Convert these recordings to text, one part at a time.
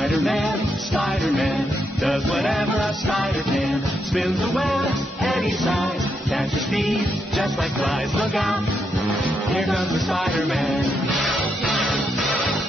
Spider-Man, Spider-Man, does whatever a spider can. Spins a web any size, catches thieves just like flies. Look out, here comes the Spider-Man.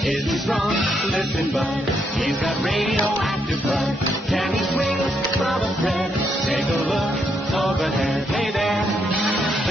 Is he strong? Listen, bud, he's got radioactive blood. Can he swing from a thread? Take a look overhead. Hey there,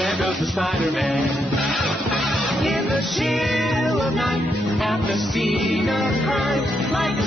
there goes the Spider-Man. In the chill of night, at the scene of crime, like